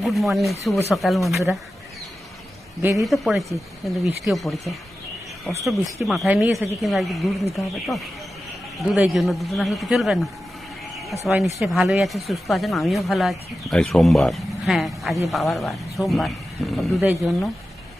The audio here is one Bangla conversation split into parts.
গুড মর্নিং শুভ সকাল বন্ধুরা। বেরিয়ে তো পড়েছি কিন্তু বৃষ্টিও পড়েছে। অবশ্য বৃষ্টি মাথায় নিয়ে এসেছি কিন্তু আজকে দুধ নিতে হবে তো। দুধের জন্য দুধ না হলে তো চলবে না। আর সবাই নিশ্চয়ই ভালোই আছে সুস্থ আছেন আমিও ভালো আছি। আজ সোমবার। হ্যাঁ আজকে বাবার বার সোমবার। দুধের জন্য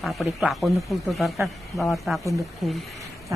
তারপরে একটু আকন্দ ফুল তো দরকার বাবার তো আকন্দ ফুল।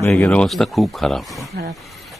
মেঘের অবস্থা খুব খারাপ। হ্যাঁ,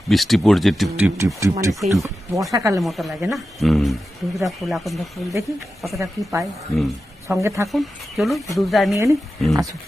বৃষ্টি পড়ছে টিপ টিপ টিপ টিপ মানে টিপ টিপ। বর্ষাকালের মতো লাগে না? হুম। দুধটা ফুল আকন্দ ফুল দেখি কতটা কি পাই হুম। সঙ্গে থাকুন চলুন দুধটা নিয়ে নিই আসুন।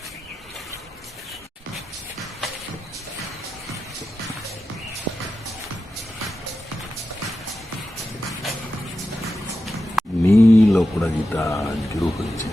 নীল অপরাজিতা আজকেও হয়েছে।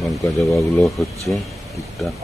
লঙ্কা জবাগুলো হচ্ছে ঠিকঠাক।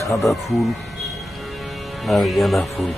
সাদা ফুল আর গাঁদা ফুল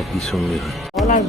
একই সঙ্গে কলার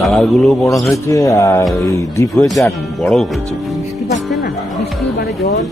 হ্যাঁ। গুলো বড় হয়েছে আর এই ডিপ হয়েছে আর বড় হয়েছে। বৃষ্টি পাচ্ছে না? বৃষ্টি মানে জল।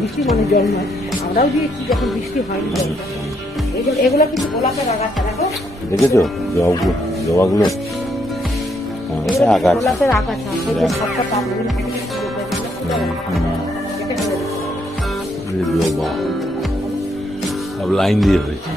বৃষ্টি মানে জল নয়। আমরাও দিয়েছি যখন বৃষ্টি হয়নি এগুলো কিন্তু গোলাপের আগাছা দেখো। দেখেছ? জবাগুলো জবাগুলো হ্যাঁ, আগাছা। গোলাপের আগাছা। ওই যে সবটা পাবলিক এই জবা। সব লাইন দিয়ে হয়েছে।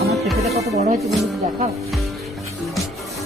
আমার পেঁপেটা কত বড় হয়েছে বন্ধু দেখাও।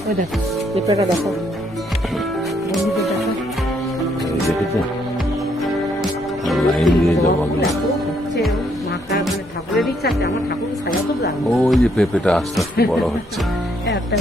ওই দেখো পেঁপেটা দেখো। বন্ধুদের দেখো দেখেছ লাইন দিয়ে জবাগুলো মানে ওই যে পেঁপেটা আস্তে আস্তে বড় হচ্ছে। একটা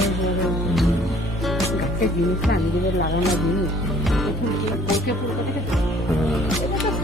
গাছের জিনিস না নিজেদের লাগানো জিনিস? হ্যাঁ,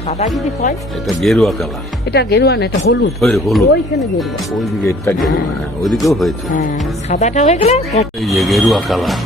সাদা যদি হয় এটা গেরুয়া কালার এটা গেরুয়া না এটা হলুদ। ওই হলুদ। ওইখানে গেরুয়া। ওই দিকে একটা গেরুয়া হ্যাঁ ওইদিকেও হয়েছে। হ্যাঁ সাদাটা হয়ে গেলে এই যে গেরুয়া কালার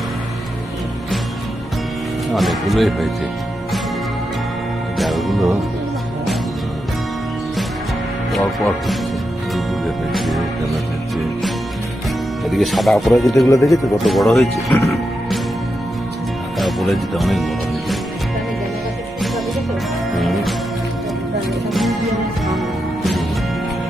অনেকগুলোই হয়েছে। যারগুলো পর পর হচ্ছে এদিকে সাদা অপরাজিতগুলো দেখেছ? কত বড় হয়েছে? সাদা অপরাজিত অনেক বড়।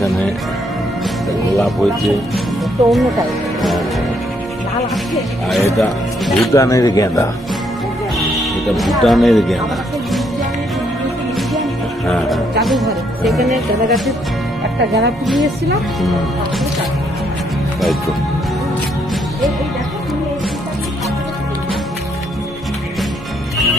এখানে গোলাপ হয়েছে। হ্যাঁ, হ্যাঁ। আর এটা ভুটানের গেঁদা। এটা ভুটানের গেঁদা। হ্যাঁ। সেখানে গাঁদা গাছের একটা গাঁদা ফুল এসেছিলাম তাই তো।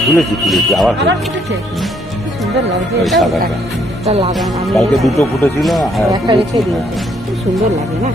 তুলেছি তুলেছি আবার আবার এটা লাগান আমি কালকে দুটো ফুটেছিল একটা রেখে দিয়েছি। সুন্দর লাগে না?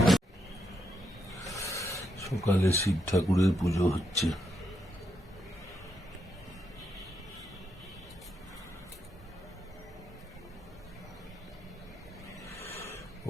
সকালে শিব ঠাকুরের পুজো হচ্ছে।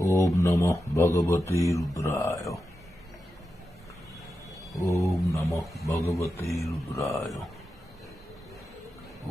ওম নম ভগবতে রুদ্রায়। ওম নম ভগবতে রুদ্রায়।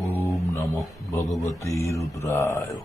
ওম নম ভগবতে রুদ্রায়।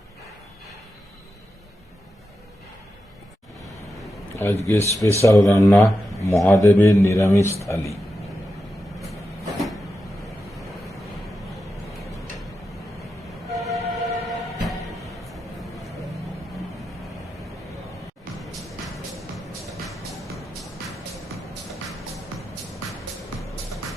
আজকে স্পেশাল রান্না মহাদেবের নিরামিষ থালি।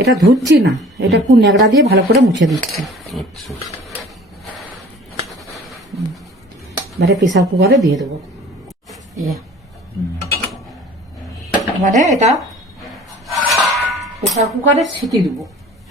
এটা ধুচ্ছি না এটা একটু ন্যাকড়া দিয়ে ভালো করে মুছে দিচ্ছি। আচ্ছা। এবারে প্রেসার কুকারে দিয়ে দেবো। এবারে এটা প্রেসার কুকারে সিটি দেবো।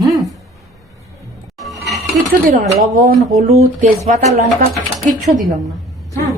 হুম। কিচ্ছু দিলাম না লবণ হলুদ তেজপাতা লঙ্কা কিচ্ছু দিলাম না। হ্যাঁ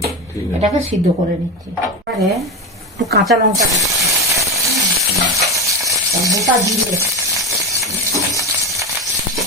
এটাকে সিদ্ধ করে নিচ্ছি। এবারে একটু কাঁচা লঙ্কা গোটা জিরে।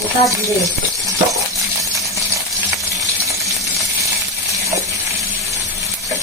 গোটা জিরে।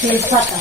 তেজপাতা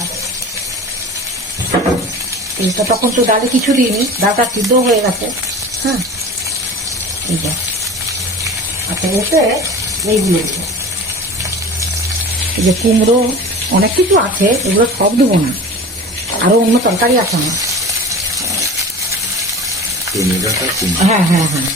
তখন তো ডালে কিছু দিইনি ডালটা সিদ্ধ হয়ে গেছে। হ্যাঁ। যে। আচ্ছা এতে এইগুলো দেবো। এই যে কুমড়ো অনেক কিছু আছে এগুলো সব দেবো না। আরও অন্য তরকারি আছে আমার। হ্যাঁ হ্যাঁ হ্যাঁ হ্যাঁ।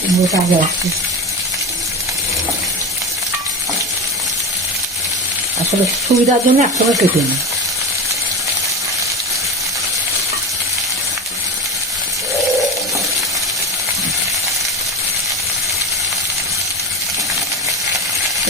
কুমড়োটা আগে রাখছি। আসলে সুবিধার জন্য একসঙ্গে কেটে নিই।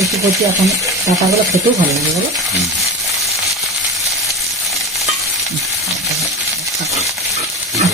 একটু করছি এখন ডাটাগুলো খেতেও ভালো লাগে বলো।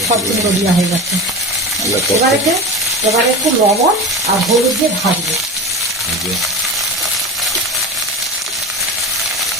সব কুমড়ো দেওয়া হয়ে গেছে। এবার এবার একটু লবণ আর হলুদ দিয়ে ভাজবো।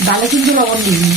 ডালে কিন্তু লবণ দিইনি?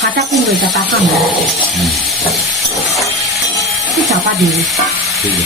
কাঁচা কুমড়ো এটা নয় চাপা দিয়ে ঠিক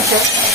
আছে।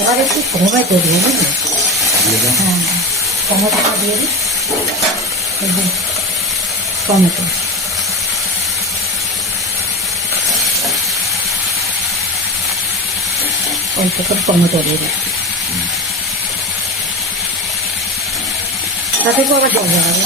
এবার একটু টমেটো দিয়ে বুঝলি দিয়ে দাও। হ্যাঁ টমেটোটা দিয়ে দিই। টমেটো। অল্প করে টমেটো দিয়ে তাতে তো আবার জল হবে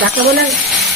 যাকে বলে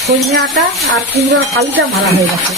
সজনে আটা আর কুমড়োর হালিটা মারা হয়ে গেছে।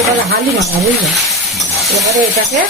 এবারে হালি মারা বুঝলে এবারে এটাকে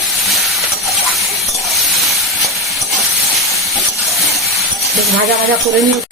বেশ ভাজা ভাজা করে নিয়ে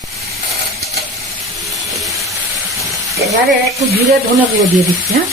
এবারে একটু জিরে ধনে গুঁড়ো দিয়ে দিচ্ছি হ্যাঁ?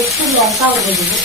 একটু লঙ্কা দিয়ে দেবো।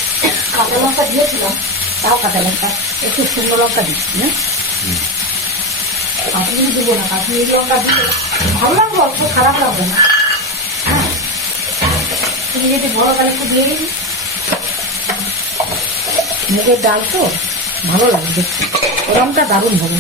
কাঁচা লঙ্কা দিয়েছিলাম তাও কাঁচা লঙ্কা। একটু শুকনো লঙ্কা দিচ্ছি হ্যাঁ। কাশ্মীরি দেবো না কাশ্মীরি লঙ্কা দিলে ভালো লাগবে অল্প খারাপ লাগবে না। তুমি যদি বড় তাহলে একটু দিয়ে দিবি মুগের ডাল তো, ভালো লাগবে রংটা দারুণ হবে।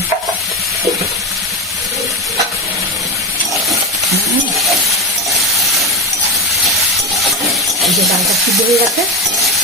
যে ডালটা সিদ্ধ হয়ে গেছে,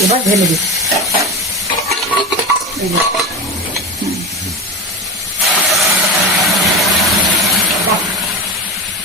এবার ঢেলে দিচ্ছি।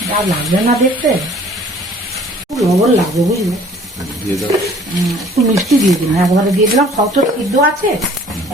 যা। লাগবে না দেখতে। লবণ লাগবে, বুঝলে? দিয়ে দাও। একটু মিষ্টি দিয়ে দিলাম একবারে দিয়ে দিলাম। সব তো সিদ্ধ আছে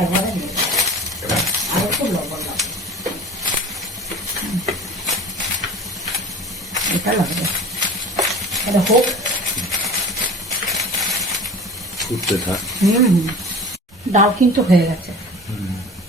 একবারে দিয়ে আর একটু লবণ লাগবে এটা লাগবে। এটা হোক। ফুটতে থাক। হুম হুম। ডাল কিন্তু হয়ে গেছে।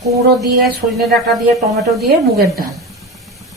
কুমড়ো দিয়ে সজনে ডাটা দিয়ে টমেটো দিয়ে মুগের ডাল।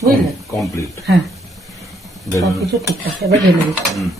বুঝলে? কমপ্লিট হ্যাঁ। সবকিছু সব কিছু ঠিক আছে এবার ঢেলে দিচ্ছি হুম।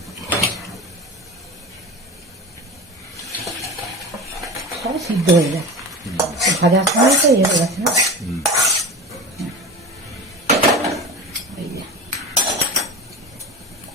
সব সিদ্ধ হয়ে গেছে ভাজার সময় তো ইয়ে হয়ে গেছে না।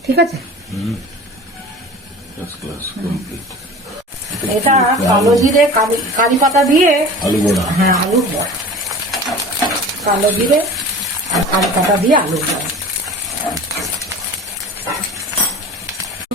ঠিক আছে এটা কালো জিরে কালি কারি পাতা দিয়ে আলু বড়া হ্যাঁ আলুর বড়া কালো জিরে আর কারি পাতা দিয়ে বড়া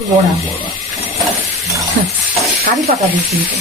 বড়া বড়া কারি পাতা দিয়ে কিন্তু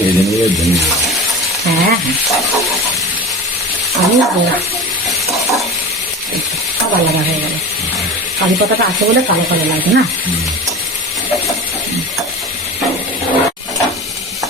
বলে ধনে বড়া হ্যাঁ হ্যাঁ সব আলাদা হয়ে গেল কারি পাতাটা আছে বলে কালো কালো লাগে না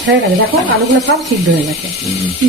হয়ে গেছে দেখো আলুগুলো সব সিদ্ধ হয়ে গেছে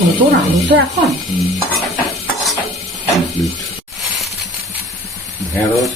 নতুন আলু তো এখন ঢেঁড়স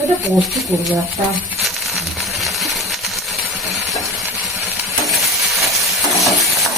এটা পোস্ট করব একটা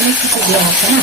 অনেক কিছু দেওয়া আছে না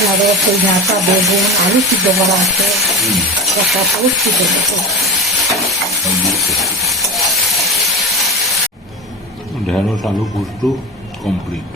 ঢেঁড়স ওই ঝাঁটা বেগুন আলু সিদ্ধ করা আছে। একটা পোস্ট করব ঢেঁড়স আলু পোস্ত কমপ্লিট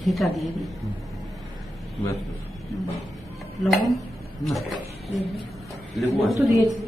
ঘিটা দিয়ে দিই লবণ লেবু লেবু তো দিয়েছি।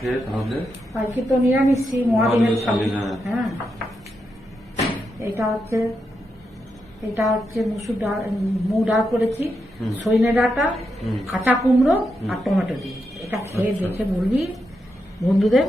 আজকে তাহলে? আজকে তো নিরামিষ মহাদেবের হ্যাঁ। হ্যাঁ। এটা হচ্ছে এটা হচ্ছে মুসুর ডাল মুগ ডাল করেছি। সইনে ডাটা। কাঁচা কুমড়ো আর টমেটো দিয়ে। এটা খেয়ে আচ্ছা। দেখে বলবি বন্ধুদের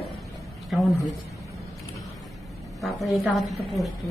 কেমন হয়েছে। তারপরে এটা হচ্ছে তো পোস্ত।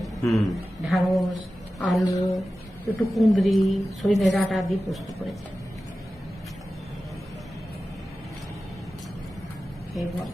ঢ্যাঁড়স আলু একটু কুঁদরি সজনে ডাঁটা দিয়ে পোস্ত করেছি। বল।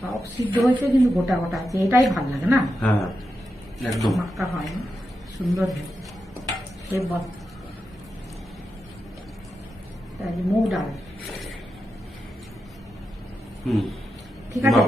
সব সিদ্ধ হয়েছে কিন্তু গোটা গোটা আছে। এটাই ভালো লাগে না? হ্যাঁ একদম। হয় না। সুন্দর হয়েছে এই বল। মুগ ডাল। হুম। ঠিক আছে?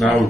দারুণ।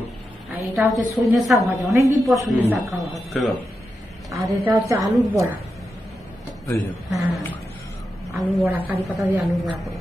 আর এটা হচ্ছে সজনে শাক ভাজা। অনেকদিন পর সজনে শাক খাওয়া হয় আর এটা হচ্ছে আলুর বড়া। হ্যাঁ আলুর বড়া কারি পাতা দিয়ে আলু বড়া করে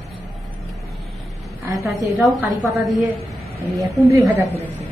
আর এটা হচ্ছে এটাও কারি পাতা দিয়ে কুঁদরি ভাজা করেছে।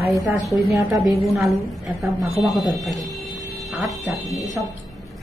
আর এটা সজনে আটা বেগুন আলু একটা মাখো মাখো তরকারি আর চাটনি এসব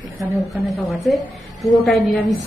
এখানে ওখানে সব আছে। পুরোটাই নিরামিষ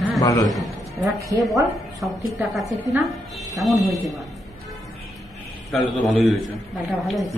হ্যাঁ। এবার খেয়ে বল সব ঠিকঠাক আছে কিনা কেমন হয়েছে বল? তো ভালোই হয়েছে। ডালটা ভালো হয়েছে?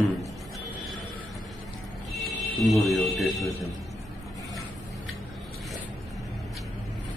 সুন্দর টেস্ট হয়েছে।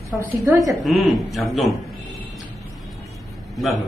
সব সিদ্ধ হয়েছে হুম একদম। ভালো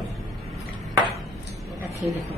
এটা খেয়ে দেখো।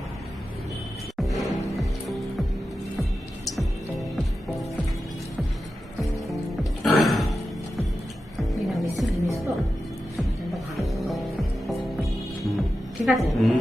ঠিক আছে? হুম।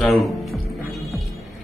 দারুণ।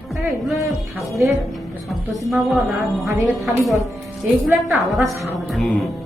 আরে এগুলো ঠাকুরের সন্তোষীমা বল আর মহাদেবের থালি বল। এইগুলো একটা আলাদা স্বাদ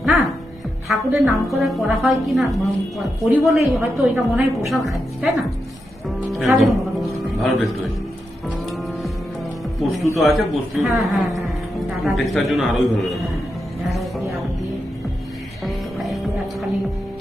না? ঠাকুরের নাম করে করা হয় কি না করি বলেই হয়তো এটা মনে হয় প্রসাদ খাচ্ছি তাই না। ভালো টেস্ট হয়েছে। পোস্ত তো আছে পোস্ত হ্যাঁ হ্যাঁ হ্যাঁ জন্য আরোই ভালো লাগে। হ্যাঁ,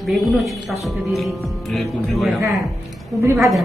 বেগুনও তার সাথে দিয়ে দিয়েছি ভাজা। হ্যাঁ কুমড়ি ভাজা।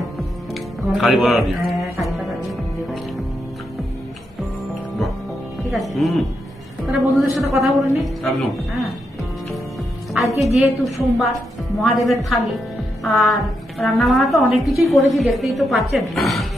কারি পাতা হ্যাঁ কারি ঠিক আছে? হুম। তাহলে বন্ধুদের সাথে কথা বলে নি হ্যাঁ। আজকে যেহেতু সোমবার মহাদেবের থালি আর রান্না বান্না তো অনেক কিছুই করেছি দেখতেই তো পাচ্ছেন।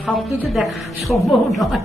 সব কিছু দেখা সম্ভব নয়।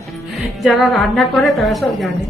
যারা রান্না করে তারা সব জানে।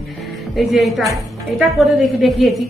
এই যে এটা এটা করে দেখে দেখিয়েছি।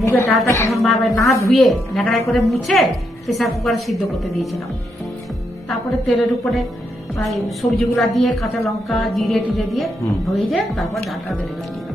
মুখে ডালটা কেমন ভাবে না ধুয়ে ন্যাকড়ায় করে মুছে প্রেসার কুকারে সিদ্ধ করতে দিয়েছিলাম। তারপরে তেলের উপরে সবজিগুলা দিয়ে কাঁচা লঙ্কা জিরে টিরে দিয়ে। ধুয়ে দিয়ে তারপর ডালটা বেড়ে দিলাম।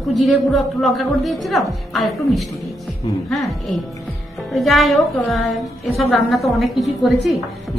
একটু জিরে গুঁড়ো একটু লঙ্কা গুঁড়ো দিয়েছিলাম আর একটু মিষ্টি দিয়েছি। হ্যাঁ এই। যাই হোক এসব রান্না তো অনেক কিছুই করেছি।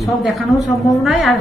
সব দেখানো সম্ভব নয় আর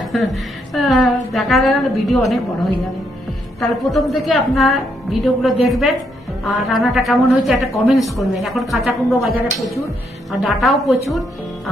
দেখা যায় ভিডিও অনেক বড় হয়ে যাবে। তাহলে প্রথম থেকে আপনার ভিডিওগুলো দেখবেন আর রান্নাটা কেমন হয়েছে একটা কমেন্টস করবেন। এখন কাঁচা কুমড়ো বাজারে প্রচুর আর ডাটাও প্রচুর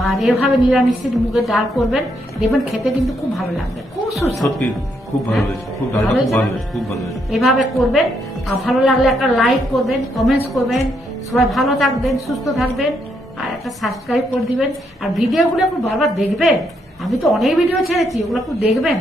আর এভাবে নিরামিষের মুগের ডাল করবেন দেখবেন খেতে কিন্তু খুব ভালো লাগবে। খুব সুস্বাদু। খুব ভালো হয়েছে খুব ভালো খুব ভালো হয়েছে? হয়েছে খুব ভালো হয়েছে। এভাবে করবেন আর ভালো লাগলে একটা লাইক করবেন কমেন্টস করবেন। সবাই ভালো থাকবেন সুস্থ থাকবেন আর একটা সাবস্ক্রাইব করে দিবেন। আর ভিডিওগুলো একটু বারবার দেখবেন। আমি তো অনেক ভিডিও ছেড়েছি ওগুলো একটু দেখবেন।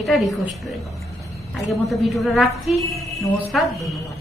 এটা রিকোয়েস্ট রইল। আগের মতো ভিডিওটা রাখছি। নমস্কার ধন্যবাদ।